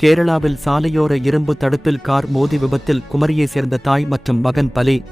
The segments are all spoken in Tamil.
கேரளாவில் சாலையோர இரும்பு தடுப்பில் கார் மோதி விபத்தில் குமரியை சேர்ந்த தாய் மற்றும் மகன் பலி.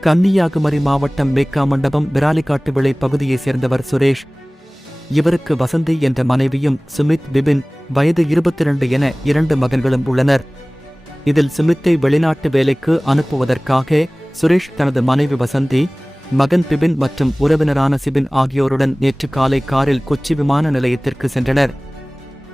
கன்னியாகுமரி மாவட்டம் மேக்கா மண்டபம் விராலிக்காட்டு விளை பகுதியைச் சேர்ந்தவர் சுரேஷ். இவருக்கு வசந்தி என்ற மனைவியும் சுமித் பிபின் வயது இருபத்தி இரண்டு என இரண்டு மகன்களும் உள்ளனர். இதில் சுமித்தை வெளிநாட்டு வேலைக்கு அனுப்புவதற்காக சுரேஷ் தனது மனைவி வசந்தி மகன் பிபின் மற்றும் உறவினரான சிபின் ஆகியோருடன் நேற்று காலை காரில் கொச்சி விமான நிலையத்திற்கு சென்றனர்.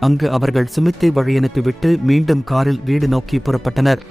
அங்கு அவர்கள் சுமித்தை வழியனுப்பிவிட்டு மீண்டும் காரில் வீடு நோக்கி புறப்பட்டனர்.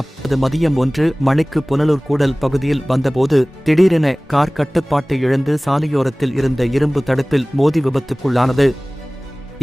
அப்போது மதியம் ஒன்று மணிக்கு புனலூர் கூடல் பகுதியில் வந்தபோது திடீரென கார் கட்டுப்பாட்டை இழந்து சாலையோரத்தில் இருந்த இரும்பு தடுப்பில் மோதி விபத்துக்குள்ளானது.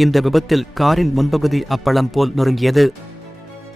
இந்த விபத்தில் காரின் முன்பகுதி அப்பளம் போல் நொறுங்கியது.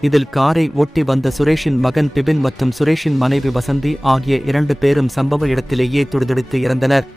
இதில் காரை ஓட்டி வந்த சுரேஷின் மகன் பிபின் மற்றும் சுரேஷின் மனைவி வசந்தி ஆகிய இரண்டு பேரும் சம்பவ இடத்திலேயே துடிதுடித்து இறந்தனர்.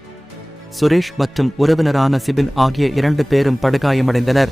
சுரேஷ் மற்றும் உறவினரான சிபின் ஆகிய இரண்டு பேரும் படுகாயமடைந்தனர்.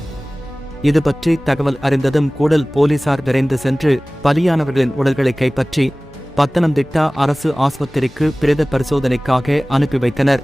இது பற்றி தகவல் அறிந்ததும் கூடல் போலீசார் விரைந்து சென்று பலியானவர்களின் உடல்களை கைப்பற்றி பத்தனம்திட்டா அரசு ஆஸ்பத்திரிக்கு பிரேத பரிசோதனைக்காக அனுப்பி வைத்தனர்.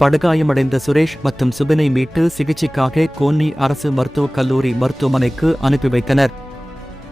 படுகாயமடைந்த சுரேஷ் மற்றும் சுபினை மீட்டு சிகிச்சைக்காக கோன்னி அரசு மருத்துவக் கல்லூரி மருத்துவமனைக்கு அனுப்பி வைத்தனர்.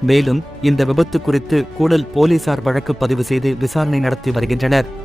மேலும் இந்த விபத்து குறித்து கூடல் போலீசார் வழக்கு பதிவு செய்து விசாரணை நடத்தி வருகின்றனர்.